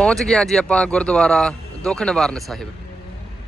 ਪਹੁੰਚ ਗਿਆ ਜੀ ਆਪਾਂ ਗੁਰਦੁਆਰਾ ਦੁੱਖ ਨਿਵਾਰਨ ਸਾਹਿਬ,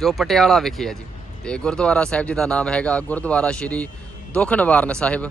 ਜੋ ਪਟਿਆਲਾ ਵਿਖੇ ਹੈ ਜੀ। ਤੇ ਗੁਰਦੁਆਰਾ ਸਾਹਿਬ ਜੀ ਦਾ ਨਾਮ ਹੈਗਾ ਗੁਰਦੁਆਰਾ ਸ਼੍ਰੀ ਦੁੱਖ ਨਿਵਾਰਨ ਸਾਹਿਬ,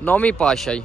ਨੌਵੀਂ ਪਾਤਸ਼ਾਹੀ।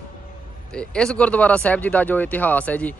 ਤੇ ਇਸ ਗੁਰਦੁਆਰਾ ਸਾਹਿਬ ਜੀ ਦਾ ਜੋ ਇਤਿਹਾਸ ਹੈ ਜੀ,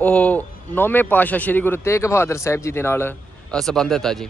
ਉਹ ਨੌਵੇਂ ਪਾਤਸ਼ਾਹ ਸ਼੍ਰੀ ਗੁਰੂ ਤੇਗ ਬਹਾਦਰ ਸਾਹਿਬ ਜੀ ਦੇ ਨਾਲ ਸੰਬੰਧਿਤ ਹੈ ਜੀ।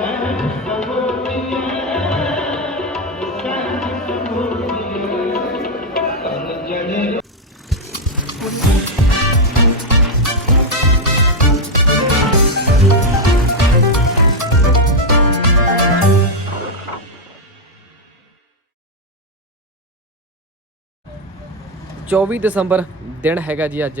ਚੌਵੀ ਦਸੰਬਰ ਦਿਨ ਹੈਗਾ ਜੀ ਅੱਜ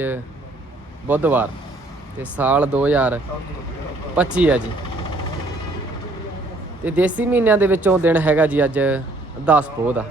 ਬੁੱਧਵਾਰ ਤੇ ਸਾਲ 2025 ਹੈ ਜੀ। ਤੇ ਦੇਸੀ ਮਹੀਨਿਆਂ ਦੇ ਵਿੱਚੋਂ ਦਿਨ ਹੈਗਾ ਜੀ ਅੱਜ 10 ਪੋਹ ਦਾ।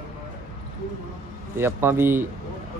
ਤੇ ਆਪਾਂ ਵੀ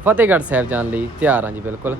ਫਤਿਹਗੜ੍ਹ ਸਾਹਿਬ ਜਾਣ ਲਈ ਤਿਆਰ ਹਾਂ ਜੀ ਬਿਲਕੁਲ।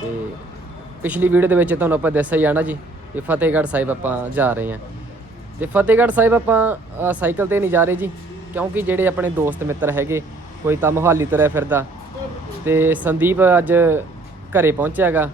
ਤੇ ਪਿਛਲੀ ਵੀਡੀਓ ਦੇ ਵਿੱਚ ਤੁਹਾਨੂੰ ਆਪਾਂ ਦੱਸਿਆ ਹੀ ਆ ਜੀ ਕਿ ਫਤਿਹਗੜ੍ਹ ਸਾਹਿਬ ਆਪਾਂ ਜਾ ਰਹੇ ਹਾਂ। ਤੇ ਫਤਿਹਗੜ੍ਹ ਸਾਹਿਬ ਆਪਾਂ ਸਾਈਕਲ ਤੇ ਨਹੀਂ ਜਾ ਰਹੇ ਜੀ ਕਿਉਂਕਿ ਜਿਹੜੇ ਆਪਣੇ ਦੋਸਤ ਮਿੱਤਰ ਹੈਗੇ, ਕੋਈ ਤਾਂ ਮੁਹਾਲੀ ਤੁਰਿਆ ਫਿਰਦਾ ਤੇ ਸੰਦੀਪ ਅੱਜ ਘਰੇ ਪਹੁੰਚਿਆਗਾ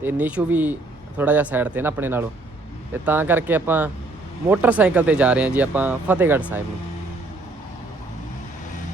ਤੇ ਨਿਸ਼ੂ ਵੀ ਥੋੜਾ ਜਿਹਾ ਸਾਈਡ ਤੇ ਨਾ ਆਪਣੇ ਨਾਲੋਂ। ਤੇ ਤਾਂ ਕਰਕੇ ਆਪਾਂ ਮੋਟਰਸਾਈਕਲ ਤੇ ਜਾ ਰਹੇ ਹਾਂ ਜੀ ਆਪਾਂ ਫਤਿਹਗੜ੍ਹ ਸਾਹਿਬ ਨੂੰ।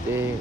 ਤੇ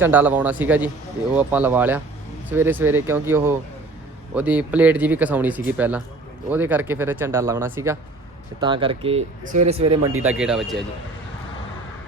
ਝੰਡਾ ਲਵਾਉਣਾ ਸੀਗਾ ਜੀ ਤੇ ਉਹ ਆਪਾਂ ਲਵਾ ਲਿਆ। ਸਵੇਰੇ ਸਵੇਰੇ ਕਿਉਂਕਿ ਉਹ ਉਹਦੀ ਪਲੇਟ ਜੀ ਵੀ ਕਸਾਉਣੀ ਸੀਗੀ ਪਹਿਲਾਂ ਉਹਦੇ ਕਰਕੇ ਫਿਰ ਝੰਡਾ ਲਾਉਣਾ ਸੀਗਾ। ਤੇ ਤਾਂ ਕਰਕੇ ਸਵੇਰੇ ਸਵੇਰੇ ਮੰਡੀ ਦਾ ਗੇੜਾ ਵੱਜਿਆ ਜੀ।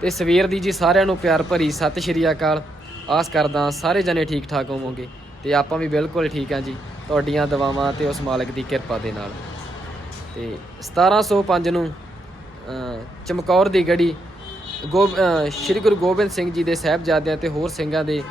ਤੇ ਸਵੇਰ ਦੀ ਜੀ ਸਾਰਿਆਂ ਨੂੰ ਪਿਆਰ ਭਰੀ ਸਤਿ ਸ਼੍ਰੀ ਅਕਾਲ। ਆਸ ਕਰਦਾ ਸਾਰੇ ਜਣੇ ਠੀਕ ਠਾਕ ਹੋਵੋਗੇ ਤੇ ਆਪਾਂ ਵੀ ਬਿਲਕੁਲ ਠੀਕ ਹਾਂ ਜੀ। ਤੁਹਾਡੀਆਂ ਦਵਾਵਾਂ ਤੇ ਉਸ ਮਾਲਕ ਦੀ ਕਿਰਪਾ ਦੇ ਨਾਲ। ਤੇ 1705 ਨੂੰ ਚਮਕੌਰ ਦੀ ਗੜੀ ਗੋ ਸ਼੍ਰੀ ਗੁਰੂ ਗੋਬਿੰਦ ਸਿੰਘ ਜੀ ਦੇ ਸਾਹਿਬਜ਼ਾਦਿਆਂ ਤੇ ਹੋਰ ਸਿੰਘਾਂ ਦੇ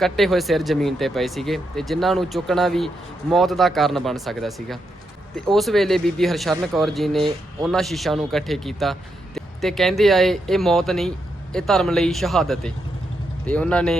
ਕੱਟੇ ਹੋਏ ਸਿਰ ਜ਼ਮੀਨ ਤੇ ਪਏ ਸੀਗੇ ਤੇ ਜਿਨ੍ਹਾਂ ਨੂੰ ਚੁੱਕਣਾ ਵੀ ਮੌਤ ਦਾ ਕਾਰਨ ਬਣ ਸਕਦਾ ਸੀਗਾ। ਤੇ ਉਸ ਵੇਲੇ ਬੀਬੀ ਹਰਸ਼ਰਨ ਕੌਰ ਜੀ ਨੇ ਉਹਨਾਂ ਸ਼ੀਸ਼ਾਂ ਨੂੰ ਇਕੱਠੇ ਕੀਤਾ ਤੇ- ਤੇ ਕਹਿੰਦੇ ਆਏ, ਇਹ ਮੌਤ ਨਹੀਂ, ਇਹ ਧਰਮ ਲਈ ਸ਼ਹਾਦਤ ਹੈ ਤੇ ਉਹਨਾਂ ਨੇ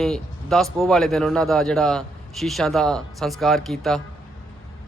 10 ਪੋਹ ਵਾਲੇ ਦਿਨ ਉਹਨਾਂ ਦਾ ਜਿਹੜਾ ਸ਼ੀਸ਼ਾਂ ਦਾ ਸੰਸਕਾਰ ਕੀਤਾ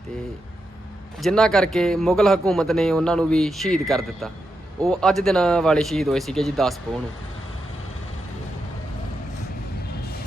ਤੇ ਜਿੰਨਾ ਕਰਕੇ ਮੁਗਲ ਹਕੂਮਤ ਨੇ ਉਹਨਾਂ ਨੂੰ ਵੀ ਸ਼ਹੀਦ ਕਰ ਦਿੱਤਾ। ਉਹ ਅੱਜ ਦਿਨ ਵਾਲੇ ਸ਼ਹੀਦ ਹੋਏ ਸੀਗੇ ਜੀ 10 ਪੋਹ ਨੂੰ।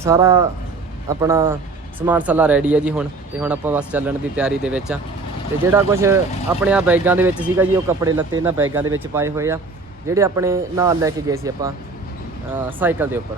ਸਾਰਾ ਆਪਣਾ ਸਮਾਨ ਸੱਲਾ ਰੈਡੀ ਹੈ ਜੀ ਹੁਣ ਤੇ ਹੁਣ ਆਪਾਂ ਬਸ ਚੱਲਣ ਦੀ ਤਿਆਰੀ ਦੇ ਵਿੱਚ ਆ ਤੇ ਜਿਹੜਾ ਕੁਝ ਆਪਣੇ ਆ ਬੈਗਾਂ ਦੇ ਵਿੱਚ ਸੀਗਾ ਜੀ, ਉਹ ਕੱਪੜੇ ਲੱਤੇ ਇਹਨਾਂ ਬੈਗਾਂ ਦੇ ਵਿੱਚ ਪਾਏ ਹੋਏ ਆ, ਜਿਹੜੇ ਆਪਣੇ ਨਾਲ ਲੈ ਕੇ ਗਏ ਸੀ ਆਪਾਂ ਸਾਈਕਲ ਦੇ ਉੱਪਰ।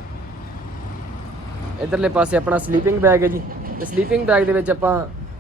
ਇਧਰਲੇ ਪਾਸੇ ਆਪਣਾ ਸਲੀਪਿੰਗ ਬੈਗ ਹੈ ਜੀ। ਤੇ ਸਲੀਪਿੰਗ ਬੈਗ ਦੇ ਵਿੱਚ ਆਪਾਂ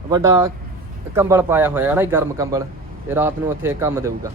ਵੱਡਾ ਕੰਬਲ ਪਾਇਆ ਹੋਇਆ ਹੈ ਨਾ ਗਰਮ ਕੰਬਲ। ਤੇ ਰਾਤ ਨੂੰ ਉੱਥੇ ਕੰਮ ਦੇਊਗਾ।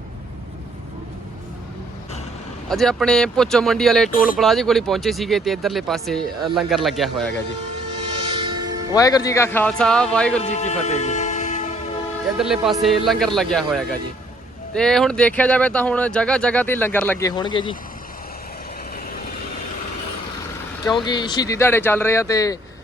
ਅਜੇ ਆਪਣੇ ਪੁੱਚੋ ਮੰਡੀ ਵਾਲੇ ਟੋਲ ਪਲਾਜ਼ੇ ਕੋਲ ਪਹੁੰਚੇ ਸੀਗੇ ਤੇ ਇਧਰਲੇ ਪਾਸੇ ਲੰਗਰ ਲੱਗਿਆ ਹੋਇਆ ਹੈਗਾ ਜੀ। ਵਾਹਿਗੁਰੂ ਜੀ ਕਾ ਖਾਲਸਾ, ਵਾਹਿਗੁਰੂ ਜੀ ਕੀ ਫਤਿਹ ਜੀ। ਇਧਰਲੇ ਪਾਸੇ ਲੰਗਰ ਲੱਗਿਆ ਹੋਇਆ ਹੈਗਾ ਜੀ। ਤੇ ਹੁਣ ਦੇਖਿਆ ਜਾਵੇ ਤਾਂ ਹੁਣ ਜਗ੍ਹਾ ਜਗ੍ਹਾ ਤੇ ਲੰਗਰ ਲੱਗੇ ਹੋਣਗੇ ਜੀ। ਕਿਉਂਕਿ ਸ਼ਹੀਦੀ ਦਿਹਾੜੇ ਚੱਲ ਰਹੇ ਆ ਤੇ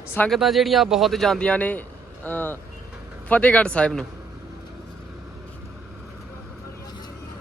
ਸੰਗਤਾਂ ਜਿਹੜੀਆਂ ਬਹੁਤ ਜਾਂਦੀਆਂ ਨੇ ਫਤਿਹਗੜ੍ਹ ਸਾਹਿਬ ਨੂੰ।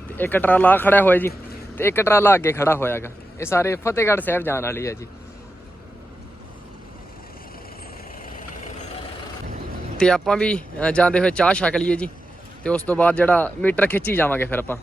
ਤੇ ਇੱਕ ਟਰਾਲਾ ਖੜਾ ਹੋਇਆ ਜੀ, ਤੇ ਇੱਕ ਟਰਾਲਾ ਅੱਗੇ ਖੜਾ ਹੋਇਆਗਾ। ਇਹ ਸਾਰੇ ਫਤਿਹਗੜ੍ਹ ਸਾਹਿਬ ਜਾਣ ਵਾਲੀ ਆ ਜੀ। ਤੇ ਆਪਾਂ ਵੀ ਜਾਂਦੇ ਹੋਏ ਚਾਹ ਛਕ ਲਈਏ ਜੀ, ਤੇ ਉਸ ਤੋਂ ਬਾਅਦ ਜਿਹੜਾ ਮੀਟਰ ਖਿੱਚੀ ਜਾਵਾਂਗੇ ਫਿਰ ਆਪਾਂ।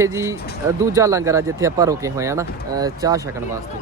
ਇਹ ਜੀ ਦੂਜਾ ਲੰਗਰ ਆ ਜਿੱਥੇ ਆਪਾਂ ਰੁਕੇ ਹੋਏ ਆ ਨਾ ਚਾਹ ਛਕਣ ਵਾਸਤੇ।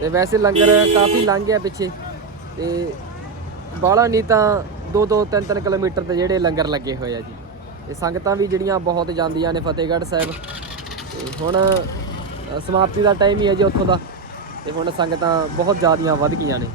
ਤੇ ਵੈਸੇ ਲੰਗਰ ਕਾਫੀ ਲੰਘ ਗਿਆ ਪਿੱਛੇ, ਤੇ ਬਾਹਲਾ ਨਹੀਂ ਤਾਂ 2-2 3-3 ਕਿਲੋਮੀਟਰ ਤੇ ਜਿਹੜੇ ਲੰਗਰ ਲੱਗੇ ਹੋਏ ਆ ਜੀ। ਤੇ ਸੰਗਤਾਂ ਵੀ ਜਿਹੜੀਆਂ ਬਹੁਤ ਜਾਂਦੀਆਂ ਨੇ ਫਤਿਹਗੜ੍ਹ ਸਾਹਿਬ। ਤੇ ਹੁਣ ਸਮਾਪਤੀ ਦਾ ਟਾਈਮ ਹੀ ਹੈ ਜੀ ਉੱਥੋਂ ਦਾ। ਤੇ ਹੁਣ ਸੰਗਤਾਂ ਬਹੁਤ ਜ਼ਿਆਦੀਆਂ ਵੱਧ ਗਈਆਂ ਨੇ।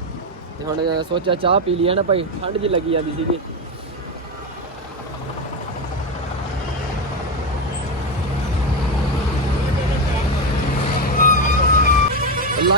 ਤੇ ਹੁਣ ਸੋਚਿਆ ਚਾਹ ਪੀ ਲਈਏ ਨਾ ਭਾਈ, ਠੰਡ ਜੀ ਲੱਗੀ ਜਾਂਦੀ ਸੀਗੀ।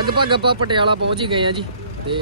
ਲਗਭਗ ਆਪਾਂ ਪਟਿਆਲਾ ਪਹੁੰਚ ਹੀ ਗਏ ਆ ਜੀ। ਤੇ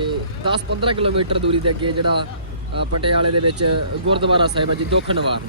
10-15 ਕਿਲੋਮੀਟਰ ਦੂਰੀ ਦੇ ਅੱਗੇ ਜਿਹੜਾ ਪਟਿਆਲੇ ਦੇ ਵਿੱਚ ਗੁਰਦੁਆਰਾ ਸਾਹਿਬ ਹੈ ਜੀ, ਦੁੱਖ ਨਿਵਾਰਨ।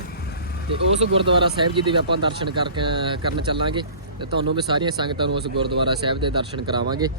ਤੇ ਉਸ ਗੁਰਦੁਆਰਾ ਸਾਹਿਬ ਜੀ ਦੇ ਵੀ ਆਪਾਂ ਦਰਸ਼ਨ ਕਰਕੇ ਕਰਨ ਚੱਲਾਂਗੇ। ਤੇ ਤੁਹਾਨੂੰ ਵੀ ਸਾਰੀਆਂ ਸੰਗਤਾਂ ਨੂੰ ਉਸ ਗੁਰਦੁਆਰਾ ਸਾਹਿਬ ਦੇ ਦਰਸ਼ਨ ਕਰਾਵਾਂਗੇ।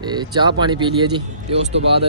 ਤੇ ਚਾਹ ਪਾਣੀ ਪੀ ਲਈਏ ਜੀ, ਤੇ ਉਸ ਤੋਂ ਬਾਅਦ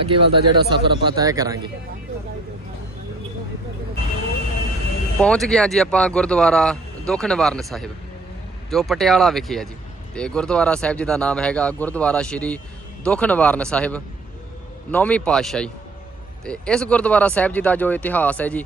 ਅੱਗੇ ਵੱਲ ਦਾ ਜਿਹੜਾ ਸਫ਼ਰ ਆਪਾਂ ਤੈਅ ਕਰਾਂਗੇ। ਪਹੁੰਚ ਗਿਆ ਜੀ ਆਪਾਂ ਗੁਰਦੁਆਰਾ ਦੁੱਖ ਨਿਵਾਰਨ ਸਾਹਿਬ, ਜੋ ਪਟਿਆਲਾ ਵਿਖੇ ਹੈ ਜੀ। ਤੇ ਗੁਰਦੁਆਰਾ ਸਾਹਿਬ ਜੀ ਦਾ ਨਾਮ ਹੈਗਾ ਗੁਰਦੁਆਰਾ ਸ਼੍ਰੀ ਦੁੱਖ ਨਿਵਾਰਨ ਸਾਹਿਬ, ਨੌਵੀਂ ਪਾਤਸ਼ਾਹੀ। ਤੇ ਇਸ ਗੁਰਦੁਆਰਾ ਸਾਹਿਬ ਜੀ ਦਾ ਜੋ ਇਤਿਹਾਸ ਹੈ ਜੀ,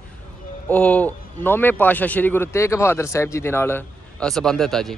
ਉਹ ਨੌਵੇਂ ਪਾਤਸ਼ਾਹ ਸ਼੍ਰੀ ਗੁਰੂ ਤੇਗ ਬਹਾਦਰ ਸਾਹਿਬ ਜੀ ਦੇ ਨਾਲ ਸੰਬੰਧਿਤ ਹੈ ਜੀ।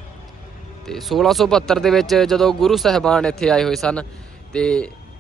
ਤੇ 1672 ਦੇ ਵਿੱਚ ਜਦੋਂ ਗੁਰੂ ਸਾਹਿਬਾਨ ਇੱਥੇ ਆਏ ਹੋਏ ਸਨ, ਤੇ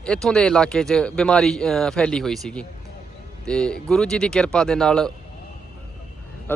ਇੱਥੋਂ ਦੇ ਇਲਾਕੇ 'ਚ ਬਿਮਾਰੀ ਫੈਲੀ ਹੋਈ ਸੀਗੀ। ਤੇ ਗੁਰੂ ਜੀ ਦੀ ਕਿਰਪਾ ਦੇ ਨਾਲ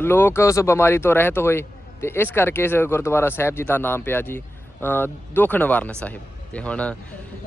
ਲੋਕ ਉਸ ਬਿਮਾਰੀ ਤੋਂ ਰਹਿਤ ਹੋਏ, ਤੇ ਇਸ ਕਰਕੇ ਇਸ ਗੁਰਦੁਆਰਾ ਸਾਹਿਬ ਜੀ ਦਾ ਨਾਮ ਪਿਆ ਜੀ। ਅ, ਦੁੱਖ ਨਿਵਾਰਨ ਸਾਹਿਬ। ਤੇ ਹੁਣ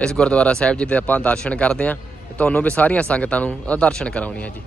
ਇਸ ਗੁਰਦੁਆਰਾ ਸਾਹਿਬ ਜੀ ਦੇ ਆਪਾਂ ਦਰਸ਼ਨ ਕਰਦੇ ਆਂ ਤੁਹਾਨੂੰ ਵੀ ਸਾਰੀਆਂ ਸੰਗਤਾਂ ਨੂੰ ਦਰਸ਼ਨ ਕਰਾਉਣੇ ਆ ਜੀ।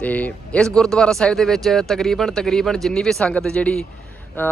ਤੇ ਇਸ ਗੁਰਦੁਆਰਾ ਸਾਹਿਬ ਦੇ ਵਿੱਚ ਤਕਰੀਬਨ ਤਕਰੀਬਨ ਜਿੰਨੀ ਵੀ ਸੰਗਤ ਜਿਹੜੀ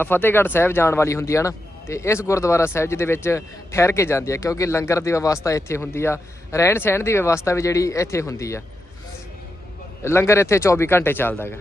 ਫਤਿਹਗੜ੍ਹ ਸਾਹਿਬ ਜਾਣ ਵਾਲੀ ਹੁੰਦੀ ਆ ਨਾ ਤੇ ਇਸ ਗੁਰਦੁਆਰਾ ਸਾਹਿਬ ਜੀ ਦੇ ਵਿੱਚ ਠਹਿਰ ਕੇ ਜਾਂਦੀ ਆ ਕਿਉਂਕਿ ਲੰਗਰ ਦੀ ਵਿਵਸਥਾ ਇੱਥੇ ਹੁੰਦੀ ਆ ਰਹਿਣ ਸਹਿਣ ਦੀ ਵਿਵਸਥਾ ਵੀ ਜਿਹੜੀ ਇੱਥੇ ਹੁੰਦੀ ਆ। ਲੰਗਰ ਇੱਥੇ 24 ਘੰਟੇ ਚੱਲਦਾ ਗਾ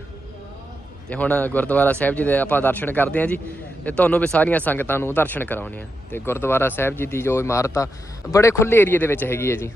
ਤੇ ਹੁਣ ਗੁਰਦੁਆਰਾ ਸਾਹਿਬ ਜੀ ਦੇ ਆਪਾਂ ਦਰਸ਼ਨ ਕਰਦੇ ਹਾਂ ਜੀ ਤੇ ਤੁਹਾਨੂੰ ਵੀ ਸਾਰੀਆਂ ਸੰਗਤਾਂ ਨੂੰ ਦਰਸ਼ਨ ਕਰਾਉਣੇ ਆ। ਤੇ ਗੁਰਦੁਆਰਾ ਸਾਹਿਬ ਜੀ ਦੀ ਜੋ ਇਮਾਰਤ ਆ, ਬੜੇ ਖੁੱਲੇ ਏਰੀਏ ਦੇ ਵਿੱਚ ਹੈਗੀ ਹੈ ਜੀ।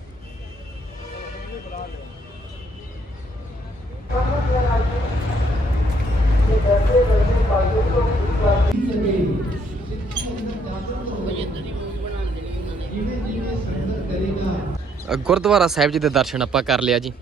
ਗੁਰਦੁਆਰਾ ਸਾਹਿਬ ਜੀ ਦੇ ਦਰਸ਼ਨ ਆਪਾਂ ਕਰ ਲਿਆ ਜੀ।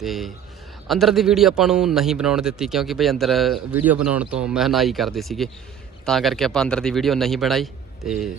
ਤੇ ਅੰਦਰ ਦੀ ਵੀਡੀਓ ਆਪਾਂ ਨੂੰ ਨਹੀਂ ਬਣਾਉਣ ਦਿੱਤੀ ਕਿਉਂਕਿ ਭਈ ਅੰਦਰ ਵੀਡੀਓ ਬਣਾਉਣ ਤੋਂ ਮਹਿਨਾਈ ਕਰਦੇ ਸੀਗੇ। ਤਾਂ ਕਰਕੇ ਆਪਾਂ ਅੰਦਰ ਦੀ ਵੀਡੀਓ ਨਹੀਂ ਬਣਾਈ ਤੇ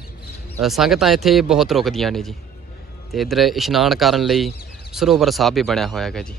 ਸੰਗਤਾਂ ਇੱਥੇ ਬਹੁਤ ਰੁਕਦੀਆਂ ਨੇ ਜੀ। ਤੇ ਇਧਰ ਇਸ਼ਨਾਨ ਕਰਨ ਲਈ ਸਰੋਵਰ ਸਾਹਿਬ ਵੀ ਬਣਿਆ ਹੋਇਆ ਹੈਗਾ ਜੀ।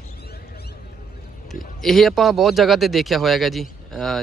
ਤੇ ਇਹ ਆਪਾਂ ਬਹੁਤ ਜਗ੍ਹਾ ਤੇ ਦੇਖਿਆ ਹੋਇਆ ਹੈਗਾ ਜੀ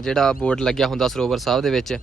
ਜਿਹੜਾ ਬੋਰਡ ਲੱਗਿਆ ਹੁੰਦਾ ਸਰੋਵਰ ਸਾਹਿਬ ਦੇ ਵਿੱਚ।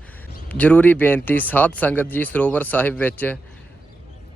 ਜ਼ਰੂਰੀ ਬੇਨਤੀ, ਸਾਧ ਸੰਗਤ ਜੀ ਸਰੋਵਰ ਸਾਹਿਬ ਵਿੱਚ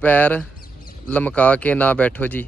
ਪੈਰ ਲਮਕਾ ਕੇ ਨਾ ਬੈਠੋ ਜੀ।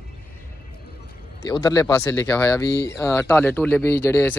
ਤੇ ਉਧਰਲੇ ਪਾਸੇ ਲਿਖਿਆ ਹੋਇਆ ਵੀ ਢਾਲੇ ਢੂਲੇ ਵੀ ਜਿਹੜੇ ਇਸ,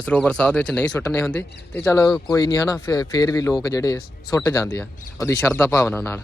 ਸਰੋਵਰ ਸਾਹਿਬ ਦੇ ਵਿੱਚ ਨਹੀਂ ਸੁੱਟਣੇ ਹੁੰਦੇ। ਤੇ ਚਲ ਕੋਈ ਨਹੀਂ ਹਨਾ, ਫੇ- ਫੇਰ ਵੀ ਲੋਕ ਜਿਹੜੇ ਸੁੱਟ ਜਾਂਦੇ ਆ, ਉਹਦੀ ਸ਼ਰਧਾ ਭਾਵਨਾ ਨਾਲ।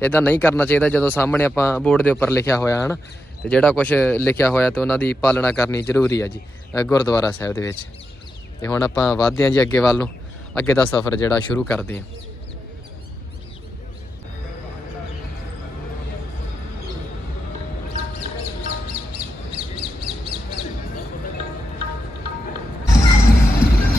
ਤੇ ਇਦਾਂ ਨਹੀਂ ਕਰਨਾ ਚਾਹੀਦਾ ਜਦੋਂ ਸਾਹਮਣੇ ਆਪਾਂ ਬੋਰਡ ਦੇ ਉੱਪਰ ਲਿਖਿਆ ਹੋਇਆ ਹਨਾ। ਤੇ ਜਿਹੜਾ ਕੁਝ ਲਿਖਿਆ ਹੋਇਆ ਤੇ ਉਹਨਾਂ ਦੀ ਪਾਲਣਾ ਕਰਨੀ ਜ਼ਰੂਰੀ ਆ ਜੀ ਗੁਰਦੁਆਰਾ ਸਾਹਿਬ ਦੇ ਵਿੱਚ। ਤੇ ਹੁਣ ਆਪਾਂ ਵਧਦੇ ਹਾਂ ਜੀ ਅੱਗੇ ਵੱਲ ਨੂੰ, ਅੱਗੇ ਦਾ ਸਫ਼ਰ ਜਿਹੜਾ ਸ਼ੁਰੂ ਕਰਦੇ ਹਾਂ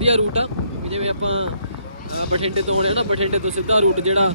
ਵਧੀਆ ਰੂਟ ਆ। ਜਿਵੇਂ ਆਪਾਂ ਬਠਿੰਡੇ ਤੋਂ ਆਉਣੇ ਆ ਨਾ, ਬਠਿੰਡੇ ਤੋਂ ਸਿੱਧਾ ਰੂਟ ਜਿਹੜਾ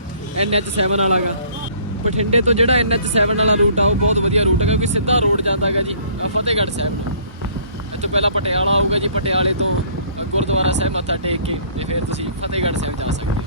NH7 ਵਾਲਾ ਗਾ। ਬਠਿੰਡੇ ਤੋਂ ਜਿਹੜਾ NH7 ਵਾਲਾ ਰੂਟ ਆ, ਉਹ ਬਹੁਤ ਵਧੀਆ ਰੂਟ ਹੈ ਕਿਉਂਕਿ ਸਿੱਧਾ ਰੋਡ ਜਾਂਦਾ ਹੈਗਾ ਜੀ ਫਤਿਹਗੜ੍ਹ ਸਾਹਿਬ ਨੂੰ ਇੱਥੇ ਪਹਿਲਾਂ ਪਟਿਆਲਾ ਆਊਗਾ ਜੀ, ਪਟਿਆਲੇ ਤੋਂ ਗੁਰਦੁਆਰਾ ਸਾਹਿਬ ਮੱਥਾ ਟੇਕ ਕੇ, ਤੇ ਫਿਰ ਤੁਸੀਂ ਫਤਿਹਗੜ੍ਹ ਸਾਹਿਬ ਜਾ ਸਕਦੇ ਹੋ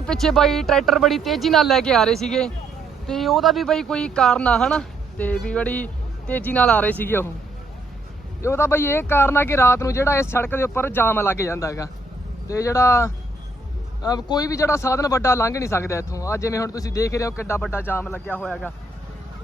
ਜਿਹੜੇ ਪਿੱਛੇ ਬਾਈ ਟਰੈਕਟਰ ਬੜੀ ਤੇਜ਼ੀ ਨਾਲ ਲੈ ਕੇ ਆ ਰਹੇ ਸੀਗੇ। ਤੇ ਉਹਦਾ ਵੀ ਬਾਈ ਕੋਈ ਕਾਰਨ ਆ, ਹਨਾ? ਤੇ ਵੀ ਬੜੀ ਤੇਜ਼ੀ ਨਾਲ ਆ ਰਹੇ ਸੀਗੇ ਉਹ। ਤੇ ਉਹਦਾ ਬਾਈ ਇਹ ਕਾਰਨ ਆ ਕਿ ਰਾਤ ਨੂੰ ਜਿਹੜਾ ਇਸ ਸੜਕ ਦੇ ਉੱਪਰ ਜਾਮ ਲੱਗ ਜਾਂਦਾ ਹੈਗਾ। ਤੇ ਜਿਹੜਾ ਕੋਈ ਵੀ ਜਿਹੜਾ ਸਾਧਨ ਵੱਡਾ ਲੰਘ ਨਹੀਂ ਸਕਦਾ ਇੱਥੋਂ। ਆ ਜਿਵੇਂ ਹੁਣ ਤੁਸੀਂ ਦੇਖ ਰਹੇ ਹੋ ਕਿੱਡਾ ਵੱਡਾ ਜਾਮ ਲੱਗਿਆ ਹੋਇਆ ਹੈਗਾ।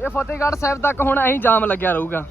ਇਹ ਫਤਿਹਗੜ੍ਹ ਸਾਹਿਬ ਤੱਕ ਹੁਣ ਐਂ ਜਾਮ ਲੱਗਿਆ ਰਹੂਗਾ।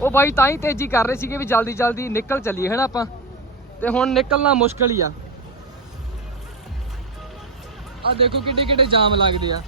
ਉਹ ਬਾਈ ਤਾਂ ਹੀ ਤੇਜ਼ੀ ਕਰ ਰਹੇ ਸੀਗੇ ਵੀ ਜਲਦੀ ਜਲਦੀ ਨਿਕਲ ਚੱਲੀਏ, ਹਨਾ ਆਪਾਂ? ਤੇ ਹੁਣ ਨਿਕਲਣਾ ਮੁਸ਼ਕਲ ਹੀ ਆ। ਆ ਦੇਖੋ ਕਿੱਡੇ ਕਿੱਡੇ ਜਾਮ ਲੱਗਦੇ ਆ।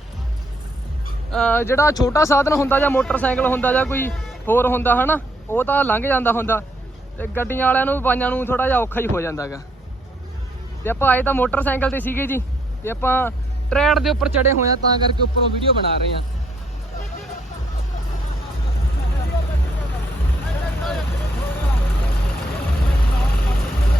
ਜਿਹੜਾ ਛੋਟਾ ਸਾਧਨ ਹੁੰਦਾ ਜਾਂ ਮੋਟਰਸਾਈਕਲ ਹੁੰਦਾ ਜਾਂ ਕੋਈ ਹੋਰ ਹੁੰਦਾ ਹਨਾ, ਉਹ ਤਾਂ ਲੰਘ ਜਾਂਦਾ ਹੁੰਦਾ ਤੇ ਗੱਡੀਆਂ ਵਾਲਿਆਂ ਨੂੰ, ਬਾਈਆਂ ਨੂੰ ਥੋੜਾ ਜਿਹਾ ਔਖਾ ਹੀ ਹੋ ਜਾਂਦਾਗਾ। ਤੇ ਆਪਾਂ ਆਏ ਤਾਂ ਮੋਟਰਸਾਈਕਲ ਤੇ ਸੀਗੇ ਜੀ, ਤੇ ਆਪਾਂ ਟਰੈਡ ਦੇ ਉੱਪਰ ਚੜੇ ਹੋਏ ਆ, ਤਾਂ ਕਰਕੇ ਉੱਪਰੋਂ ਵੀਡੀਓ ਬਣਾ ਰਹੇ ਆ।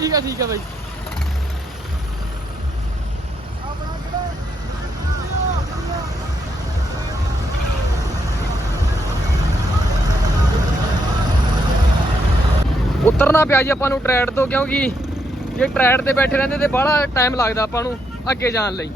ਠੀਕ ਹੈ ਠੀਕ ਹੈ ਬਾਈ। ਉਤਰਨਾ ਪਿਆ ਜੀ ਆਪਾਂ ਨੂੰ ਟ੍ਰੈਡ ਤੋਂ, ਕਿਉਂਕਿ ਜੇ ਟ੍ਰੈਡ ਤੇ ਬੈਠੇ ਰਹਿੰਦੇ ਤੇ ਬੜਾ ਟਾਈਮ ਲੱਗਦਾ ਆਪਾਂ ਨੂੰ ਅੱਗੇ ਜਾਣ ਲਈ।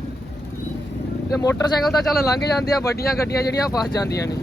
ਤੇ ਮੋਟਰਸਾਈਕਲ ਤਾਂ ਚੱਲ ਲੰਘ ਜਾਂਦੇ ਆ, ਵੱਡੀਆਂ ਗੱਡੀਆਂ ਜਿਹੜੀਆਂ ਫਸ ਜਾਂਦੀਆਂ ਨੇ।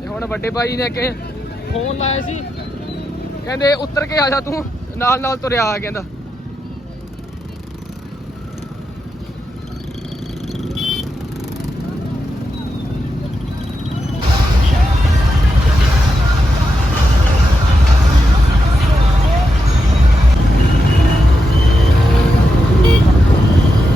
ਤੇ ਹੁਣ ਵੱਡੇ ਭਾਈ ਨੇ ਅੱਗੇ ਫੋਨ ਲਾਇਆ ਸੀ। ਕਹਿੰਦੇ, ਉਤਰ ਕੇ ਆ ਜਾ ਤੂੰ। ਨਾਲ ਨਾਲ ਤੁਰਿਆ ਆ ਕਹਿੰਦਾ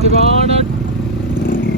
ਦੀਵਾਨ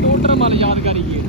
ਟੋਟਰ ਮਲ ਯਾਦਗਾਰੀ ਹੈ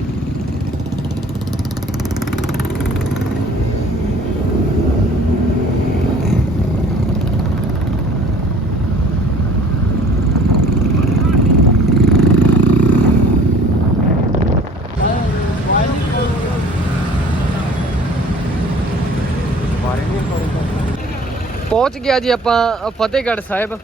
ਪਹੁੰਚ ਗਿਆ ਜੀ ਆਪਾਂ ਫਤਿਹਗੜ੍ਹ ਸਾਹਿਬ।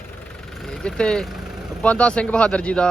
ਜਿੱਥੇ ਬੰਦਾ ਸਿੰਘ ਬਹਾਦਰ ਜੀ ਦਾ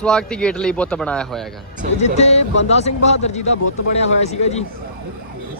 ਸਵਾਗਤੀ ਗੇਟ ਲਈ ਬੁੱਤ ਬਣਾਇਆ ਹੋਇਆ ਹੈਗਾ। ਜਿੱਥੇ ਬੰਦਾ ਸਿੰਘ ਬਹਾਦਰ ਜੀ ਦਾ ਬੁੱਤ ਬਣਿਆ ਹੋਇਆ ਸੀਗਾ ਜੀ,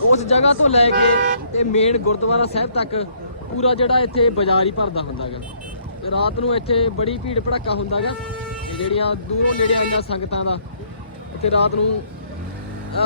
ਉਸ ਜਗ੍ਹਾ ਤੋਂ ਲੈ ਕੇ ਤੇ ਮੇਨ ਗੁਰਦੁਆਰਾ ਸਾਹਿਬ ਤੱਕ ਪੂਰਾ ਜਿਹੜਾ ਇੱਥੇ ਬਾਜ਼ਾਰ ਹੀ ਭਰਦਾ ਹੁੰਦਾ ਹੈਗਾ। ਰਾਤ ਨੂੰ ਇੱਥੇ ਬੜੀ ਭੀੜ ਭੜੱਕਾ ਹੁੰਦਾ ਹੈਗਾ ਜਿਹੜੀਆਂ ਦੂਰੋਂ ਨੇੜੇ ਆਈਆਂ ਸੰਗਤਾਂ ਦਾ, ਇੱਥੇ ਰਾਤ ਨੂੰ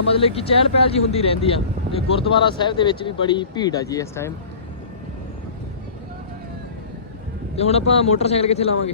ਮਤਲਬ ਕਿ ਚਹਿਲ ਪਹਿਲ ਜੀ ਹੁੰਦੀ ਰਹਿੰਦੀ ਆ, ਤੇ ਗੁਰਦੁਆਰਾ ਸਾਹਿਬ ਦੇ ਵਿੱਚ ਵੀ ਬੜੀ ਭੀੜ ਆ ਜੀ ਇਸ ਟਾਈਮ ਤੇ ਹੁਣ ਆਪਾਂ ਮੋਟਰਸਾਈਕਲ ਕਿੱਥੇ ਲਾਵਾਂਗੇ?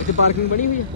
ਇੱਥੇ ਪਾਰਕਿੰਗ ਬਣੀ ਹੋਈ ਹੈ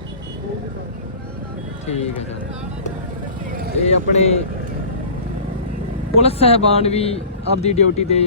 ਠੀਕ ਹੈ ਸਰ ਇਹ ਆਪਣੇ ਪੁਲਿਸ ਸਹਿਬਾਨ ਵੀ ਆਪਦੀ ਡਿਊਟੀ ਤੇ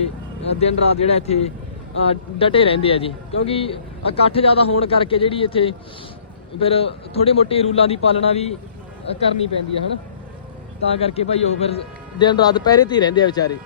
ਦਿਨ ਰਾਤ ਜਿਹੜਾ ਇੱਥੇ ਡਟੇ ਰਹਿੰਦੇ ਆ ਜੀ। ਕਿਉਂਕਿ ਇਕੱਠ ਜ਼ਿਆਦਾ ਹੋਣ ਕਰਕੇ ਜਿਹੜੀ ਇੱਥੇ ਫਿਰ ਥੋੜੀ ਮੋਟੇ ਰੂਲਾਂ ਦੀ ਪਾਲਣਾ ਵੀ ਕਰਨੀ ਪੈਂਦੀ ਹੈ ਹਨਾ? ਤਾਂ ਕਰਕੇ ਭਾਈ ਉਹ ਫਿਰ ਦਿਨ ਰਾਤ ਪਹਿਰੇ ਤੇ ਹੀ ਰਹਿੰਦੇ ਆ ਵਿਚਾਰੇ।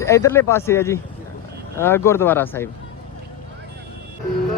ਤੇ ਇਧਰਲੇ ਪਾਸੇ ਆ ਜੀ ਗੁਰਦੁਆਰਾ ਸਾਹਿਬ।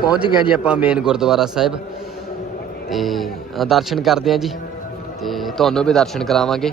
ਪਹੁੰਚ ਗਏ ਜੀ ਆਪਾਂ ਮੇਨ ਗੁਰਦੁਆਰਾ ਸਾਹਿਬ। ਤੇ ਦਰਸ਼ਨ ਕਰਦੇ ਆ ਜੀ। ਤੇ ਤੁਹਾਨੂੰ ਵੀ ਦਰਸ਼ਨ ਕਰਾਵਾਂਗੇ।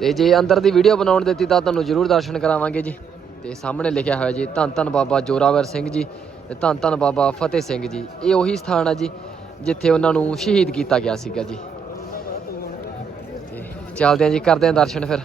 ਤੇ ਜੇ ਅੰਦਰ ਦੀ ਵੀਡੀਓ ਬਣਾਉਣ ਦਿੱਤੀ ਤਾਂ ਤੁਹਾਨੂੰ ਜ਼ਰੂਰ ਦਰਸ਼ਨ ਕਰਾਵਾਂਗੇ ਜੀ। ਤੇ ਸਾਹਮਣੇ ਲਿਖਿਆ ਹੋਇਆ ਜੀ, ਧੰਨ ਧੰਨ ਬਾਬਾ ਜੋਰਾਵਰ ਸਿੰਘ ਜੀ ਤੇ ਧੰਨ ਧੰਨ ਬਾਬਾ ਫਤਿਹ ਸਿੰਘ ਜੀ। ਇਹ ਉਹੀ ਸਥਾਨ ਆ ਜੀ, ਜਿੱਥੇ ਉਹਨਾਂ ਨੂੰ ਸ਼ਹੀਦ ਕੀਤਾ ਗਿਆ ਸੀਗਾ ਜੀ। ਤੇ ਚੱਲਦੇ ਆ ਜੀ, ਕਰਦੇ ਆ ਦਰਸ਼ਨ ਫਿਰ।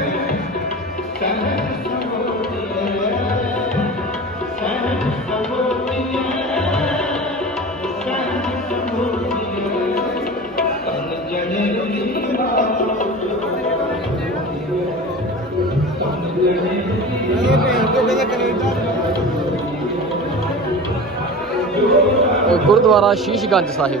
ਇਹ ਗੁਰਦੁਆਰਾ ਸ਼ੀਸ਼ਗੰਜ ਸਾਹਿਬ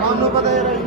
ਤੁਹਾਨੂੰ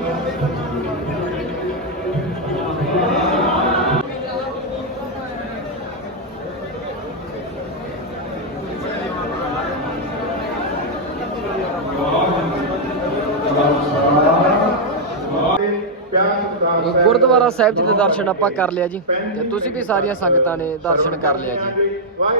ਸਾਹਿਬ ਜੀ ਦੇ ਦਰਸ਼ਨ ਆਪਾਂ ਕਰ ਲਿਆ ਜੀ। ਤੇ ਤੁਸੀਂ ਵੀ ਸਾਰੀਆਂ ਸੰਗਤਾਂ ਨੇ ਦਰਸ਼ਨ ਕਰ ਲਿਆ ਜੀ।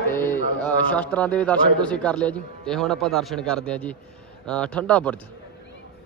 ਤੇ ਸ਼ਾਸਤਰਾਂ ਦੇ ਵੀ ਦਰਸ਼ਨ ਤੁਸੀਂ ਕਰ ਲਿਆ ਜੀ। ਤੇ ਹੁਣ ਆਪਾਂ ਦਰਸ਼ਨ ਕਰਦੇ ਹਾਂ ਜੀ। ਠੰਡਾ ਬੁਰਜ।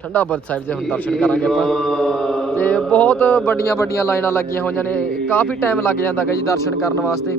ਠੰਡਾ ਬੁਰਜ ਸਾਹਿਬ ਦੇ ਹੁਣ ਦਰਸ਼ਨ ਕਰਾਂਗੇ ਆਪਾਂ। ਤੇ ਬਹੁਤ ਵੱਡੀਆਂ ਵੱਡੀਆਂ ਲਾਈਨਾਂ ਲੱਗੀਆਂ ਹੋਈਆਂ ਨੇ। ਕਾਫੀ ਟਾਈਮ ਲੱਗ ਜਾਂਦਾ ਹੈਗਾ ਜੀ ਦਰਸ਼ਨ ਕਰਨ ਵਾਸਤੇ।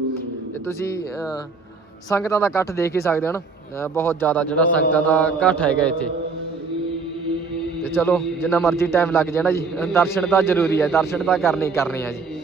ਤੇ ਤੁਸੀਂ ਸੰਗਤਾਂ ਦਾ ਇਕੱਠ ਦੇਖ ਹੀ ਸਕਦੇ ਹੋ ਨਾ। ਬਹੁਤ ਜ਼ਿਆਦਾ ਜਿਹੜਾ ਸੰਗਤਾਂ ਦਾ ਇਕੱਠ ਹੈਗਾ ਇੱਥੇ। ਤੇ ਚਲੋ, ਜਿੰਨਾ ਮਰਜ਼ੀ ਟਾਈਮ ਲੱਗ ਜਾਣਾ ਜੀ, ਦਰਸ਼ਨ ਤਾਂ ਜ਼ਰੂਰੀ ਹੈ ਦਰਸ਼ਨ ਤਾਂ ਕਰਨੇ ਹੀ ਕਰਨੇ ਆ ਜੀ।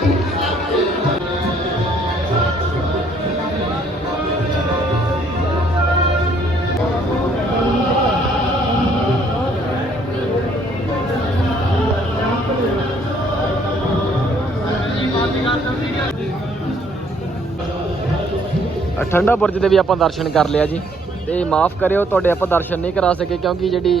ਠੰਡਾ ਬੁਰਜ ਦੇ ਵੀ ਆਪਾਂ ਦਰਸ਼ਨ ਕਰ ਲਿਆ ਜੀ। ਤੇ ਮਾਫ ਕਰਿਓ, ਤੁਹਾਡੇ ਆਪਾਂ ਦਰਸ਼ਨ ਨਹੀਂ ਕਰਾ ਸਕੇ ਕਿਉਂਕਿ ਜਿਹੜੀ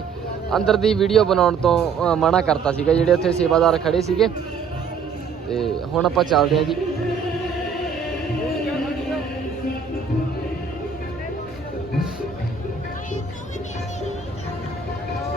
ਅੰਦਰ ਦੀ ਵੀਡੀਓ ਬਣਾਉਣ ਤੋਂ ਮਨਾ ਕਰਤਾ ਸੀਗਾ, ਜਿਹੜੇ ਉੱਥੇ ਸੇਵਾਦਾਰ ਖੜੇ ਸੀਗੇ। ਤੇ ਹੁਣ ਆਪਾਂ ਚੱਲਦੇ ਹਾਂ ਜੀ।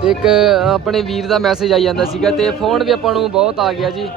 ਇੱਕ ਆਪਣੇ ਵੀਰ ਦਾ ਮੈਸੇਜ ਆਈ ਜਾਂਦਾ ਸੀਗਾ ਤੇ ਫੋਨ ਵੀ ਆਪਾਂ ਨੂੰ ਬਹੁਤ ਆ ਗਿਆ ਜੀ।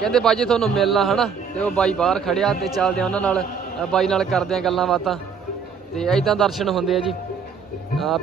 ਕਹਿੰਦੇ, ਬਾਜੀ, ਤੁਹਾਨੂੰ ਮਿਲਣਾ ਹਨਾ? ਤੇ ਉਹ ਬਾਈ ਬਾਹਰ ਖੜਿਆ ਤੇ ਚੱਲਦੇ ਆ ਉਹਨਾਂ ਨਾਲ। ਬਾਈ ਨਾਲ ਕਰਦੇ ਆ ਗੱਲਾਂ ਬਾਤਾਂ। ਤੇ ਐਦਾਂ ਦਰਸ਼ਨ ਹੁੰਦੇ ਆ ਜੀ।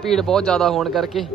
ਭੀੜ ਬਹੁਤ ਜ਼ਿਆਦਾ ਹੋਣ ਕਰਕੇ।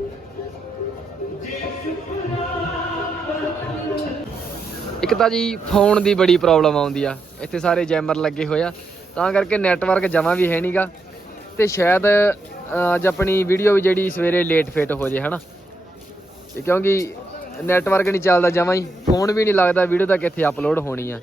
ਇੱਕ ਤਾਂ ਜੀ ਫੋਨ ਦੀ ਬੜੀ ਪ੍ਰੋਬਲਮ ਆਉਂਦੀ ਆ। ਇੱਥੇ ਸਾਰੇ ਜੈਮਰ ਲੱਗੇ ਹੋਏ ਆ। ਤਾਂ ਕਰਕੇ ਨੈਟਵਰਕ ਜਮਾ ਵੀ ਹੈ ਨਹੀਂਗਾ ਤੇ ਸ਼ਾਇਦ ਅੱਜ ਆਪਣੀ ਵੀਡੀਓ ਵੀ ਜਿਹੜੀ ਸਵੇਰੇ ਲੇਟ ਫੇਟ ਹੋ ਜੇ, ਹਨਾ। ਤੇ ਕਿਉਂਕਿ ਨੈਟਵਰਕ ਨਹੀਂ ਚੱਲਦਾ ਜਮਾਂ ਹੀ। ਫੋਨ ਵੀ ਨਹੀਂ ਲੱਗਦਾ, ਵੀਡੀਓ ਤਾਂ ਕਿੱਥੇ ਅਪਲੋਡ ਹੋਣੀ ਆ।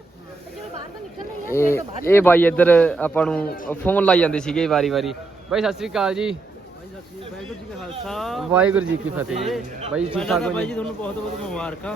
ਇਹ ਇਹ ਬਾਈ ਇੱਧਰ ਆਪਾਂ ਨੂੰ ਫੋਨ ਲਾਈ ਜਾਂਦੇ ਸੀਗੇ ਵਾਰੀ ਵਾਰੀ। ਬਾਈ ਸਤਿ ਸ੍ਰੀ ਅਕਾਲ ਜੀ। ਵਾਹਿਗੁਰੂ ਜੀ ਕਾ ਖਾਲਸਾ ਵਾਹਿਗੁਰੂ ਜੀ ਕੀ ਫਤਿਹ। ਜੀ। ਬਾਈ ਠੀਕ ਠਾਕ ਹੋ ਬਾਈ ਜੀ ਤੁਹਾਨੂੰ ਬਹੁਤ ਬਹੁਤ ਮੁਬਾਰਕਾਂ।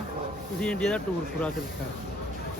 ਤੁਸੀਂ ਇੰਡੀਆ ਦਾ ਟੂਰ ਪੂਰਾ ਕੀਤਾ।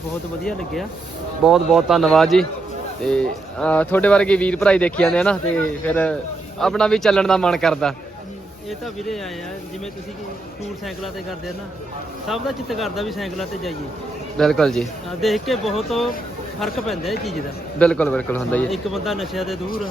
ਬਹੁਤ ਵਧੀਆ ਲੱਗਿਆ। ਬਹੁਤ ਬਹੁਤ ਧੰਨਵਾਦ ਜੀ। ਤੇ ਤੁਹਾਡੇ ਵਰਗੇ ਵੀਰ ਭਰਾਈ ਦੇਖੀ ਜਾਂਦੇ ਆ ਨਾ ਤੇ ਫਿਰ ਆਪਣਾ ਵੀ ਚੱਲਣ ਦਾ ਮਨ ਕਰਦਾ। ਇਹ ਤਾਂ ਵੀਰੇ ਆਏ ਆ ਜਿਵੇਂ ਤੁਸੀਂ ਟੂਰ ਸਾਈਕਲਾਂ ਤੇ ਕਰਦੇ ਆ ਨਾ ਸਭ ਦਾ ਚਿੱਤ ਕਰਦਾ ਵੀ ਸਾਈਕਲਾਂ ਤੇ ਜਾਈਏ। ਬਿਲਕੁਲ ਜੀ। ਦੇਖ ਕੇ ਬਹੁਤ ਫ਼ਰਕ ਪੈਂਦਾ ਇਹ ਚੀਜ਼ ਦਾ। ਬਿਲਕੁਲ ਬਿਲਕੁਲ ਹੁੰਦਾ ਜੀ ਇੱਕ ਬੰਦਾ ਨਸ਼ਿਆਂ ਤੇ ਦੂਰ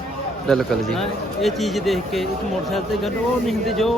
ਬਿਲਕੁਲ ਜੀ। ਇਹ ਚੀਜ਼ ਦੇਖ ਕੇ ਇੱਕ ਮੋਟਰਸਾਈਕਲ ਤੇ ਗੱਲ ਉਹ ਨਹੀਂ ਹੁੰਦੀ ਜੋ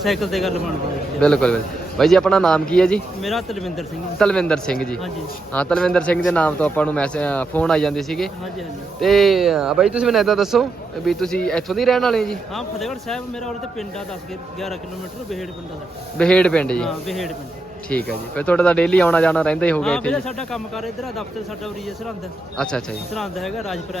ਸਾਈਕਲ ਤੇ ਗੱਲ ਬਣਦੀ ਹੈ ਬਿਲਕੁਲ। ਬਾਈ ਜੀ ਆਪਣਾ ਨਾਮ ਕੀ ਹੈ ਜੀ? ਮੇਰਾ ਤਲਵਿੰਦਰ ਸਿੰਘ। ਤਲਵਿੰਦਰ ਸਿੰਘ ਜੀ। ਹਾਂਜੀ। ਹਾਂ ਤਲਵਿੰਦਰ ਸਿੰਘ ਦੇ ਨਾਮ ਤੋਂ ਆਪਾਂ ਨੂੰ ਮੈਸੇਜ ਫੋਨ ਆਈ ਜਾਂਦੇ ਸੀਗੇ। ਹਾਂਜੀ ਹਾਂਜੀ। ਤੇ ਬਾਈ ਤੁਸੀਂ ਮੈਨੂੰ ਇਦਾਂ ਦੱਸੋ ਵੀ ਤੁਸੀਂ ਇੱਥੋਂ ਦੇ ਰਹਿਣ ਵਾਲੇ ਜੀ? ਹਾਂ ਫਤਿਹਗੜ੍ਹ ਸਾਹਿਬ ਮੇਰਾ ਉਹਦੇ ਪਿੰਡ ਆ 10 11 ਕਿਲੋਮੀਟਰ ਬੇਹੇੜ ਪਿੰਡ ਸਾਡਾ। ਬਹੇੜ ਪਿੰਡ ਜੀ। ਹਾਂ ਬੇਹੇੜ ਪਿੰਡ। ਠੀਕ ਹੈ ਜੀ। ਫਿਰ ਤੁਹਾਡਾ ਤਾਂ ਡੇਲੀ ਆਉਣਾ ਜਾਣਾ ਰਹਿੰਦਾ ਹੀ ਹੋਊਗਾ ਹਾਂ ਇੱਥੇ ਵੀਰੇ ਜੀ। ਸਾਡਾ ਕੰਮ ਕਰ ਇੱਧਰ ਆ ਦਫ਼ਤਰ ਸਾਡਾ ਉਰੀ ਹੈ ਸਰਹੰਦ। ਅੱਛਾ ਅੱਛਾ ਜੀ। ਸਰਹੰਦ ਹੈਗਾ ਰਾਜਪੁਰਾ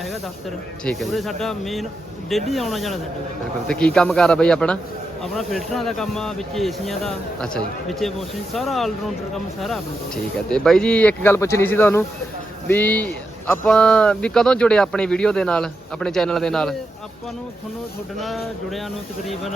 ਹੈਗਾ ਦਫ਼ਤਰ। ਠੀਕ ਹੈ ਜੀ। ਉਰੇ ਸਾਡਾ ਮੇਨ ਡੇਲੀ ਆਉਣਾ ਜਾਣਾ ਸਾਡਾ। ਬਿਲਕੁਲ। ਤੇ ਕੀ ਕੰਮ ਕਰ ਆ ਬਈ ਆਪਣਾ? ਆਪਣਾ ਫਿਲਟਰਾਂ ਦਾ ਕੰਮ ਆ ਵਿੱਚ ਏਸੀਆਂ ਦਾ ਅੱਛਾ ਜੀ। ਵਿੱਚੇ ਵਾਸ਼ਿੰਗ ਸਾਰਾ ਆਲ ਰਾਊਂਡਰ ਕੰਮ ਸਾਰਾ ਆਪਣੇ। ਠੀਕ ਹੈ। ਤੇ ਬਾਈ ਜੀ ਇੱਕ ਗੱਲ ਪੁੱਛਣੀ ਸੀ ਤੁਹਾਨੂੰ ਵੀ ਆਪਾਂ ਵੀ ਕਦੋਂ ਜੁੜੇ ਆਪਣੇ ਵੀਡੀਓ ਦੇ ਨਾਲ ਆਪਣੇ ਚੈਨਲ ਦੇ ਨਾਲ? ਤੇ ਆਪਾਂ ਨੂੰ ਤੁਹਾਨੂੰ ਤੁਹਾਡੇ ਨਾਲ ਜੁੜਿਆ ਨੂੰ ਤਕਰੀਬਨ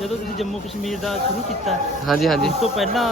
ਜਦੋਂ ਤੁਸੀਂ ਜੰਮੂ ਕਸ਼ਮੀਰ ਦਾ ਸ਼ੁਰੂ ਕੀਤਾ ਹਾਂਜੀ ਹਾਂਜੀ। ਉਸ ਤੋਂ ਪਹਿਲਾਂ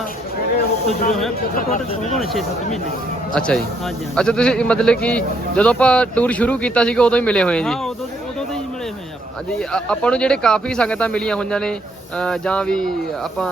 ਤੋਂ ਜੁੜੇ ਹੋਏ ਘੱਟ ਹੋਣੇ 6-7 ਮਹੀਨੇ। ਅੱਛਾ ਜੀ। ਹਾਂਜੀ ਹਾਂਜੀ। ਅੱਛਾ ਤੁਸੀਂ ਮਤਲਬ ਕਿ ਜਦੋਂ ਆਪਾਂ ਟੂਰ ਸ਼ੁਰੂ ਕੀਤਾ ਸੀਗਾ ਉਦੋਂ ਹੀ ਮਿਲੇ ਹੋਏ ਜੀ? ਹਾਂ ਉਦੋਂ ਉਦੋਂ ਦੇ ਹੀ ਮਿਲੇ ਹੋਏ ਆ। ਆਪਾਂ ਹਾਂਜੀ ਆ- ਆਪਾਂ ਨੂੰ ਜਿਹੜੇ ਕਾਫੀ ਸੰਗਤਾਂ ਮਿਲੀਆਂ ਹੋਈਆਂ ਨੇ ਜਾਂ ਵੀ ਆਪਾਂ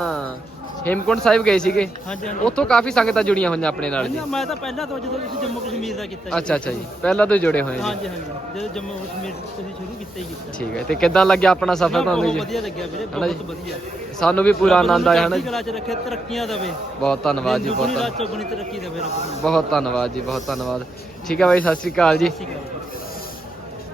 ਹੇਮਕੁੰਟ ਸਾਹਿਬ ਗਏ ਸੀਗੇ। ਹਾਂਜੀ ਹਾਂਜੀ। ਉੱਥੋਂ ਕਾਫੀ ਸੰਗਤਾਂ ਜੁੜੀਆਂ ਹੋਈਆਂ ਆਪਣੇ ਨਾਲ ਜੀ। ਮੈਂ ਤਾਂ ਪਹਿਲਾਂ ਤੋਂ ਜਦੋਂ ਤੁਸੀਂ ਜੰਮੂ ਕਸ਼ਮੀਰ ਦਾ ਕੀਤਾ। ਅੱਛਾ ਅੱਛਾ ਜੀ। ਪਹਿਲਾਂ ਤੋਂ ਜੁੜੇ ਹੋਏ ਜੀ। ਹਾਂਜੀ ਹਾਂਜੀ। ਜਦੋਂ ਜੰਮੂ ਕਸ਼ਮੀਰ ਤੁਸੀਂ ਸ਼ੁਰੂ ਕੀਤਾ ਹੀ ਕੀਤਾ। ਠੀਕ ਹੈ ਤੇ ਕਿੱਦਾਂ ਲੱਗਿਆ ਆਪਣਾ ਸਫ਼ਰ ਤੁਹਾਨੂੰ ਬਹੁਤ ਜੀ? ਵਧੀਆ ਲੱਗਿਆ ਵੀਰੇ? ਬਹੁਤ ਵਧੀਆ। ਸਾਨੂੰ ਵੀ ਪੂਰਾ ਆਨੰਦ ਆਇਆ ਹਨਾ ਜੀ? ਕਲਾ ਚ ਰੱਖੇ ਤਰੱਕੀਆਂ ਦੇਵੇ। ਬਹੁਤ ਧੰਨਵਾਦ ਜੀ ਬਹੁਤ ਦੁਗਣੀ ਧੰਨ- ਰਾਤ ਚੌਗਣੀ ਤਰੱਕੀ ਦੇਵੇ ਰੱਬ ਨੂੰ। ਬਹੁਤ ਧੰਨਵਾਦ ਜੀ ਬਹੁਤ ਧੰਨਵਾਦ। ਠੀਕ ਹੈ ਬਾਈ ਸਤਿ ਸ਼੍ਰੀ ਅਕਾਲ ਜੀ ਠੀਕ ਹੈ ਜੀ।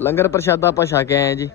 ਲੰਗਰ ਪ੍ਰਸ਼ਾਦਾ ਆਪਾਂ ਛਕ ਆਏ ਜੀ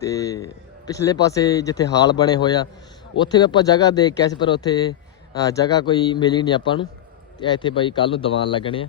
ਤੇ ਪਿਛਲੇ ਪਾਸੇ ਜਿੱਥੇ ਹਾਲ ਬਣੇ ਹੋਏ ਆ, ਉੱਥੇ ਵੀ ਆਪਾਂ ਜਗ੍ਹਾ ਦੇਖ ਕੇ ਆਏ ਸੀ, ਪਰ ਉੱਥੇ ਜਗ੍ਹਾ ਕੋਈ ਮਿਲੀ ਨਹੀਂ ਆਪਾਂ ਨੂੰ। ਤੇ ਇੱਥੇ ਬਾਈ ਕੱਲ ਨੂੰ ਦੀਵਾਨ ਲੱਗਣੇ ਆ।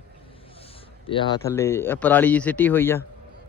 ਤੇ ਆਹ ਥੱਲੇ ਪਰਾਲੀ ਜੀ ਸਿੱਟੀ ਹੋਈ ਆ,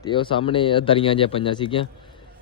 ਤੇ ਉਹ ਸਾਹਮਣੇ ਦਰੀਆਂ ਜਿਹੀਆਂ ਪਈਆਂ ਸੀਗੀਆਂ।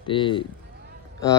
ਤੇ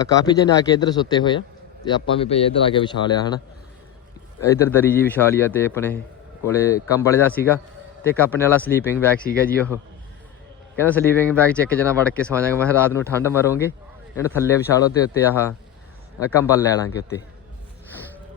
ਕਾਫੀ ਜਣੇ ਆ ਕੇ ਇੱਧਰ ਸੁੱਤੇ ਹੋਏ ਆ, ਤੇ ਆਪਾਂ ਵੀ ਭਈ ਇੱਧਰ ਆ ਕੇ ਵਿਛਾ ਲਿਆ, ਹਨਾ। ਇੱਧਰ ਦਰੀ ਜੀ ਵਿਛਾ ਲਈ ਆ ਤੇ ਆਪਣੇ ਕੋਲੇ ਕੰਬਲ ਜਿਹਾ ਸੀਗਾ, ਤੇ ਇੱਕ ਆਪਣੇ ਵਾਲਾ ਸਲੀਪਿੰਗ ਬੈਗ ਸੀਗਾ ਜੀ ਉਹ। ਕਹਿੰਦਾ ਸਲੀਪਿੰਗ ਬੈਗ ਚ ਇੱਕ ਜਣਾ ਵੜ ਕੇ ਸੌ ਜਾਗਾ ਮੈਂ ਕਿਹਾ ਰਾਤ ਨੂੰ ਠੰਡ ਮਰੋਗੇ। ਇਹਨੂੰ ਥੱਲੇ ਵਿਛਾ ਲਓ ਤੇ ਉੱਤੇ ਆਹ ਕੰਬਲ ਲੈ ਲਾਂਗੇ ਉੱਤੇ।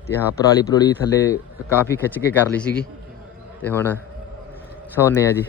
ਤੇ ਆਹ ਪਰਾਲੀ ਪਰੋਲੀ ਥੱਲੇ ਕਾਫੀ ਖਿੱਚ ਕੇ ਕਰ ਲਈ ਸੀਗੀ। ਤੇ ਹੁਣ ਸੌਨੇ ਆ ਜੀ।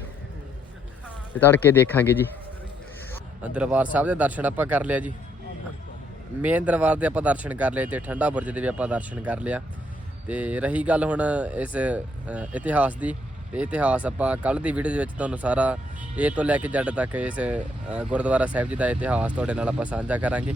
ਤੇ ਤੜਕੇ ਦੇਖਾਂਗੇ ਜੀ। ਦਰਬਾਰ ਸਾਹਿਬ ਦੇ ਦਰਸ਼ਨ ਆਪਾਂ ਕਰ ਲਿਆ ਜੀ। ਮੇਨ ਦਰਬਾਰ ਦੇ ਆਪਾਂ ਦਰਸ਼ਨ ਕਰ ਲਏ ਤੇ ਠੰਡਾ ਬੁਰਜ ਦੇ ਵੀ ਆਪਾਂ ਦਰਸ਼ਨ ਕਰ ਲਿਆ। ਤੇ ਰਹੀ ਗੱਲ ਹੁਣ ਇਸ ਇਤਿਹਾਸ ਦੀ। ਤੇ ਇਤਿਹਾਸ ਆਪਾਂ ਕੱਲ ਦੀ ਵੀਡੀਓ ਦੇ ਵਿੱਚ ਤੁਹਾਨੂੰ ਸਾਰਾ ਇਹ ਤੋਂ ਲੈ ਕੇ ਜੱਡ ਤੱਕ ਇਸ ਗੁਰਦੁਆਰਾ ਸਾਹਿਬ ਜੀ ਦਾ ਇਤਿਹਾਸ ਤੁਹਾਡੇ ਨਾਲ ਆਪਾਂ ਸਾਂਝਾ ਕਰਾਂਗੇ।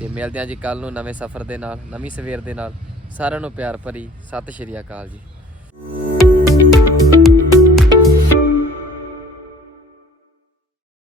ਤੇ ਮਿਲਦੇ ਹਾਂ ਜੀ ਕੱਲ ਨੂੰ ਨਵੇਂ ਸਫ਼ਰ ਦੇ ਨਾਲ, ਨਵੀਂ ਸਵੇਰ ਦੇ ਨਾਲ। ਸਾਰਿਆਂ ਨੂੰ ਪਿਆਰ ਭਰੀ ਸਤਿ ਸ਼੍ਰੀ ਅਕਾਲ ਜੀ।